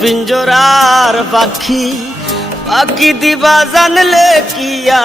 পিঞ্জরার পাখি পাখি দিবা জানলে কিয়া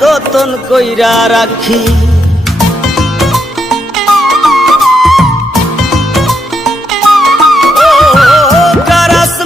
যতন কইরা রাখি।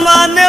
মানে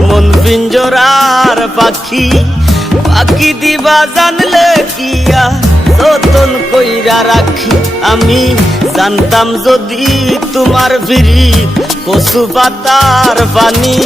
মন পিঞ্জরার পাখি পাখি দিবা জানলে কইরা রাখি, আমি জানতাম যদি তোমার ফিরি কচু পাতার পানি।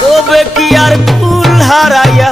তবে কি আর ফুল হারাইয়া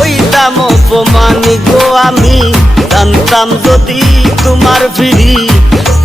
ওইতাম অপমানি গো, আমি জানতাম যদি তোমার ফিরি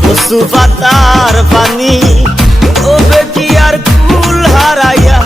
কচু পাতার পানি। তবে কি আর ফুল হারাইয়া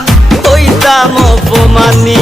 ওইতাম অপমানি।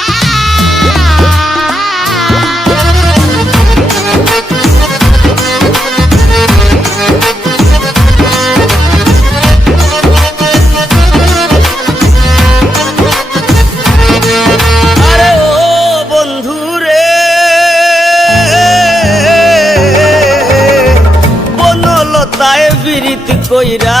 বনলতায় বিরিত কইরা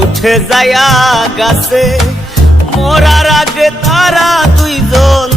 উঠে যায়া গাছে। মরার আগে তারা দুইজন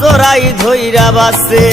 জোড়াই ধইরা বাসে।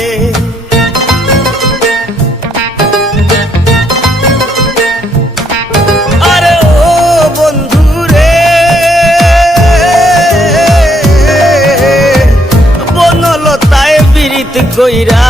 কইরা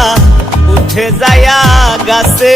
উঠে যায়া গাছে।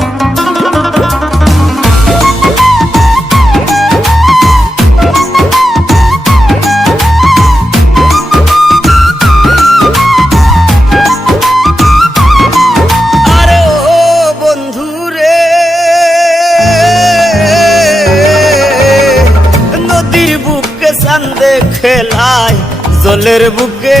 বুকে চান্দে খেলায় জলের বুকে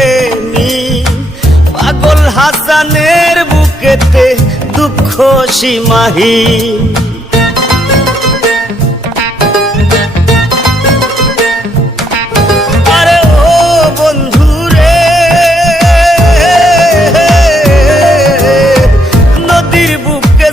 নি পাগল হাসানের বুকেতে দুঃখ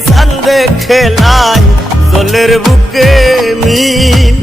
সান্দে খেলায় জলের বুকে মিন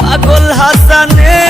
পাগল হাসানের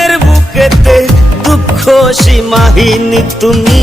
দুঃখ সীমাহীন তুমি।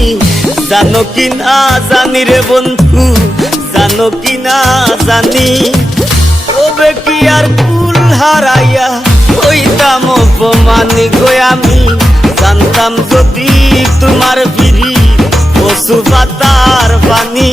জানো কি না জানি রে বন্ধু, জানো কি না জানি। তবে কি আর কুল হারাইয়া হইতাম অপমানি গো আমি? জানতাম যদি তোমার ফিরি পশু পাতার পানি।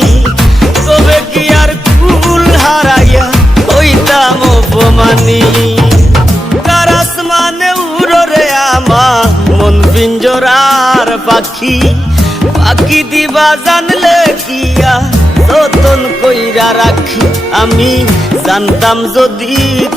তবে কি আর কুল হারাইয়া হইতাম অপমানি। পিঞ্জরার পাখি পাখি দিবা জানলে কিয়া, যতন কইরা রাখি। আমি জানতাম যদি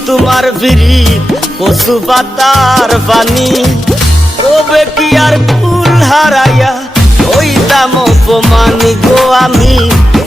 তোমার ফিরি পশু পাতার পানি। তবে কি আর ফুল হারাইয়া হইতাম অপমানি গো আমি?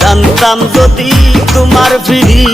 জানতাম যদি তোমার ফিরি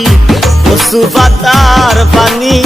পশু পাতার পানি।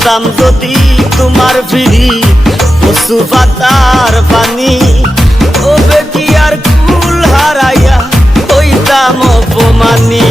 জানতাম যদি তোমার ফিরি পশু পাতার পানি ও বেটি আর কুল হারাইয়া হইতাম অপমানি?